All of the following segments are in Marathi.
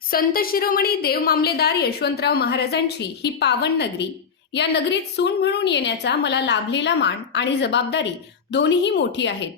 संत शिरोमणी देव मामलेदार यशवंतराव महाराजांची ही पावन नगरी. या नगरीत सून म्हणून येण्याचा मला लाभलेला मान आणि जबाबदारी दोन्हीही मोठी आहेत.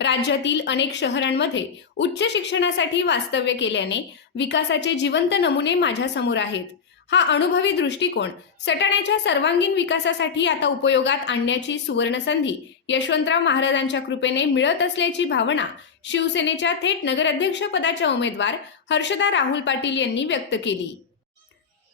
राज्यातील अनेक शहरांमध्ये उच्च शिक्षणासाठी वास्तव्य केल्याने विकासाचे जिवंत नमुने माझ्यासमोर आहेत. हा अनुभवी दृष्टिकोन सटाण्याच्या सर्वांगीण विकासासाठी आता उपयोगात आणण्याची सुवर्णसंधी यशवंतराव महाराजांच्या कृपेने मिळत असल्याची भावना शिवसेनेच्या थेट नगराध्यक्षपदाच्या उमेदवार हर्षदा राहुल पाटील यांनी व्यक्त केली.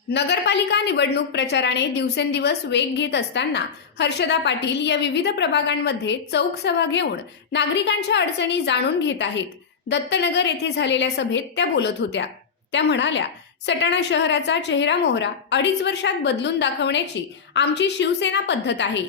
नगरपालिका निवडणूक प्रचाराने दिवसेंदिवस वेग घेत असताना हर्षदा पाटील या विविध प्रभागांमध्ये चौक सभा घेऊन नागरिकांच्या अडचणी जाणून घेत आहेत. दत्तनगर येथे झालेल्या सभेत त्या बोलत होत्या. त्या म्हणाल्या सटाणा शहराचा चेहरा मोहरा अडीच वर्षात बदलून दाखवण्याची आमची शिवसेना पद्धत आहे.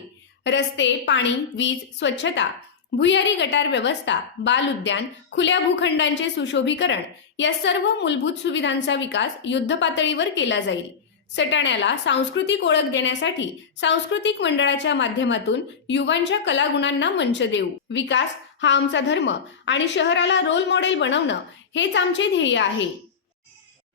रस्ते पाणी वीज स्वच्छता भुयारी गटार व्यवस्था बाल उद्यान खुल्या भूखंडांचे सुशोभीकरण या सर्व मूलभूत सुविधांचा विकास युद्धपातळीवर केला जाईल. सटाण्याला सांस्कृतिक ओळख देण्यासाठी सांस्कृतिक मंडळाच्या माध्यमातून युवांच्या कलागुणांना मंच देऊ. विकास हा आमचा धर्म आणि शहराला रोल मॉडेल बनवणं हेच आमचे ध्येय आहे.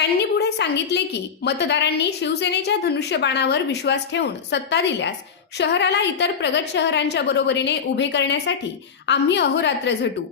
त्यांनी पुढे सांगितले की मतदारांनी शिवसेनेच्या धनुष्यबाणावर विश्वास ठेवून सत्ता दिल्यास शहराला इतर प्रगत शहरांच्या बरोबरीने उभे करण्यासाठी आम्ही अहोरात्र झटू.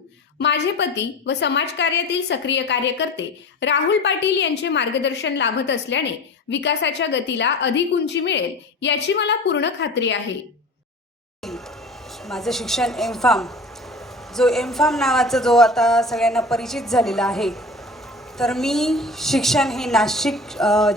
माझे पती व समाजकार्यातील सक्रिय कार्यकर्ते राहुल पाटील यांचे मार्गदर्शन लाभत असल्याने विकासाच्या गतीला अधिक उंची मिळेल याची मला पूर्ण खात्री आहे. माझं शिक्षण एम फार्म. जो एम फार्म नावाचा जो आता सगळ्यांना परिचित झालेला आहे तर मी शिक्षण हे नाशिक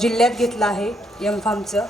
जिल्ह्यात घेतलं आहे एम फार्मचं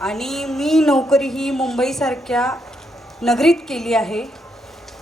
आणि मी नोकरी ही मुंबईसारख्या नगरीत केली आहे.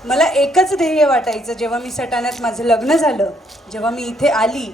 मला एकच ध्येय वाटायचं जेव्हा मी सटाण्यात माझं लग्न झालं जेव्हा मी इथे आली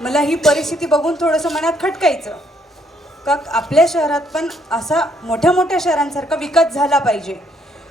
मला ही परिस्थिती बघून थोडंसं मनात खटकायचं. का आपल्या शहरात पण असा मोठ्या मोठ्या शहरांसारखा विकास झाला पाहिजे.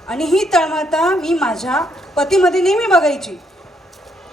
आणि ही तळमळता मी माझ्या पतीमध्ये नेहमी बघायची.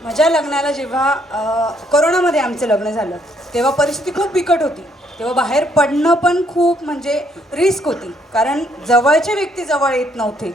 माझ्या लग्नाला जेव्हा करोनामध्ये कोरोनामध्ये आमचं लग्न झालं तेव्हा परिस्थिती खूप बिकट होती. तेव्हा बाहेर पडणं पण खूप म्हणजे रिस्क होती. कारण जवळचे व्यक्ती जवळ येत नव्हते.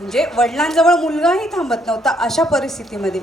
म्हणजे वडिलांजवळ मुलगाही थांबत नव्हता अशा परिस्थितीमध्ये.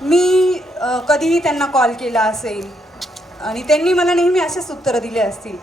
मी कधीही त्यांना कॉल केला असेल आणि त्यांनी मला नेहमी असेच उत्तरं दिले असतील.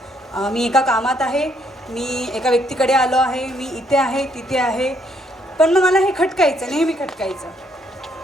मी एका कामात आहे मी एका व्यक्तीकडे आलो आहे मी इथे आहे तिथे आहे. पण मग मला हे खटकायचं नेहमी खटकायचं.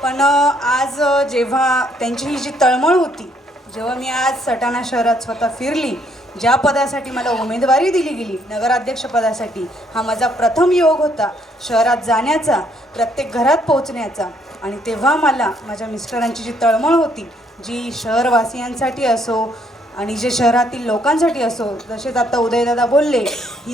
पण आज जेव्हा त्यांची ही जी तळमळ होती जेव्हा मी आज सटाणा शहरात स्वतः फिरली ज्या पदासाठी मला उमेदवारी दिली गेली नगराध्यक्षपदासाठी हा माझा प्रथम योग होता शहरात जाण्याचा प्रत्येक घरात पोहोचण्याचा. आणि तेव्हा मला माझ्या मिस्टरांची जी तळमळ होती जी शहरवासियांसाठी असो आणि जे शहरातील लोकांसाठी असो जसेच आता उदयदादा बोलले ही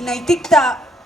नैतिकता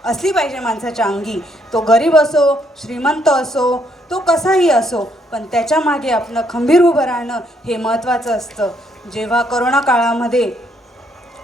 असली पाहिजे माणसाच्या अंगी. तो गरीब असो श्रीमंत असो तो कसाही असो पण त्याच्यामागे आपलं खंबीर उभं राहणं हे महत्त्वाचं असतं. जेव्हा करोना काळामध्ये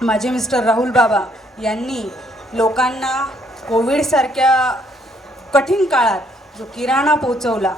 माझे मिस्टर राहुल बाबा यांनी लोकांना कोविडसारख्या कठीण काळात जो किराणा पोचवला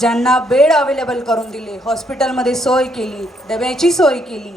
ज्यांना बेड अवेलेबल करून दिले हॉस्पिटलमध्ये सोय केली डब्याची सोय केली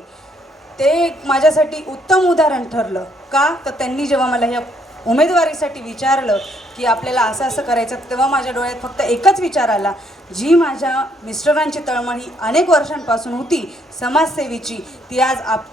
ते एक माझ्यासाठी उत्तम उदाहरण ठरलं. का? तर त्यांनी जेव्हा मला ह्या उमेदवारीसाठी विचारलं की आपल्याला असं असं करायचं तेव्हा माझ्या डोळ्यात फक्त एकच विचार आला जी माझ्या मिस्टरांची तळमळ ही अनेक वर्षांपासून होती समाजसेवेची ती आज आप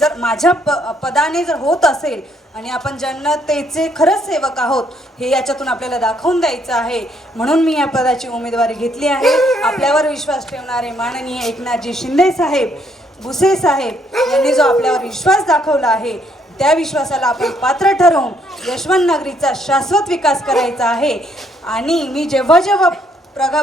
जर माझ्या प पदाने जर होत असेल आणि आपण जनतेचे खरंच सेवक आहोत हे याच्यातून आपल्याला दाखवून द्यायचं आहे म्हणून मी या पदाची उमेदवारी घेतली आहे. आपल्यावर विश्वास ठेवणारे माननीय एकनाथजी शिंदे साहेब भुसे साहेब यांनी जो आपल्यावर विश्वास दाखवला आहे त्या विश्वासाला आपण पात्र ठरवून यशवंत नगरीचा शाश्वत विकास करायचा आहे. आणि मी जेव्हा जेव्हा प्रगा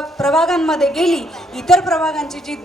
प्रभागांमध्ये गेली इतर प्रभागांची जी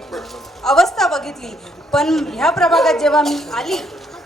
अवस्था बघितली पण ह्या प्रभागात जेव्हा मी आली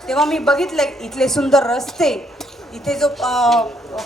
तेव्हा मी बघितलं इथले सुंदर रस्ते इथे जो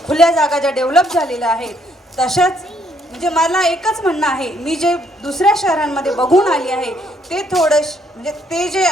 खुल्या जागा ज्या डेव्हलप झालेल्या आहेत तशाच म्हणजे मला एकच म्हणणं आहे मी जे दुसऱ्या शहरांमध्ये बघून आली आहे ते थोडं म्हणजे ते जे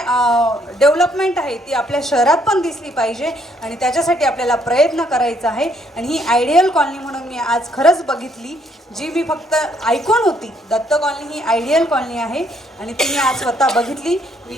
डेव्हलपमेंट आहे ती आपल्या शहरात पण दिसली पाहिजे आणि त्याच्यासाठी आपल्याला प्रयत्न करायचा आहे. आणि ही आयडियल कॉलनी म्हणून मी आज खरंच बघितली जी मी फक्त ऐकून होती. दत्त कॉलनी ही आयडियल कॉलनी आहे आणि ती मी आज स्वतः बघितली. मी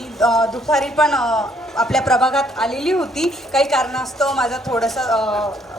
दुपारी पण आपल्या प्रभागात आलेली होती. काही कारणास्तव माझं थोडंसं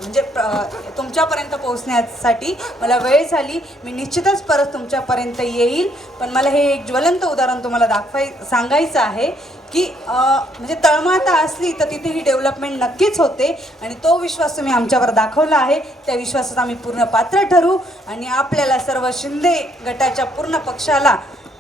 म्हणजे प्र- तुमच्यापर्यंत पोहोचण्यासाठी मला वेळ झाली. मी निश्चितच परत तुमच्यापर्यंत येईल. पण मला हे एक ज्वलंत उदाहरण तुम्हाला दाखवाय सांगायचं आहे की म्हणजे तळमाता असली तर तिथे ही डेव्हलपमेंट नक्कीच होते. आणि तो विश्वास तुम्ही आमच्यावर दाखवला आहे. त्या विश्वासात आम्ही पूर्ण पात्र ठरू. आणि आपल्याला सर्व शिंदे गटाच्या पूर्ण पक्षाला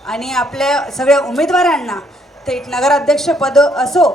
आणि आपल्या सगळ्या उमेदवारांना थेट नगराध्यक्षपद असो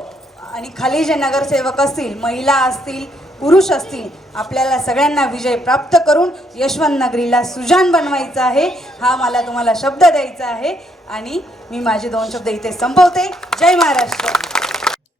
आणि खाली जे नगरसेवक असतील महिला असतील पुरुष असतील आपल्याला सगळ्यांना विजय प्राप्त करून यशवंत नगरीला सुजान बनवायचा आहे हा मला तुम्हाला शब्द द्यायचा आहे आणि मी माझे दोन शब्द इथे संपवते. जय महाराष्ट्र.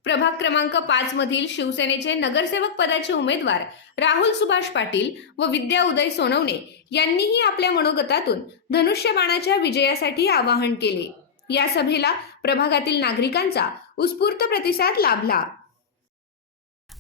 प्रभाग क्रमांक पाच मधील शिवसेनेचे नगरसेवक पदाचे उमेदवार राहुल सुभाष पाटील व विद्या उदय सोनवणे यांनीही आपल्या मनोगतातून धनुष्यबाणाच्या विजयासाठी आवाहन केले. या सभेला प्रभागातील नागरिकांचा उत्स्फूर्त प्रतिसाद लाभला.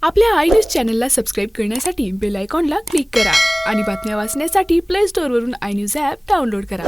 आपल्या आय न्यूज चॅनलला सबस्क्राईब करण्यासाठी बेल आयकॉनला क्लिक करा आणि बातम्या वाचण्यासाठी प्ले स्टोअरवरून आय न्यूज ॲप डाउनलोड करा.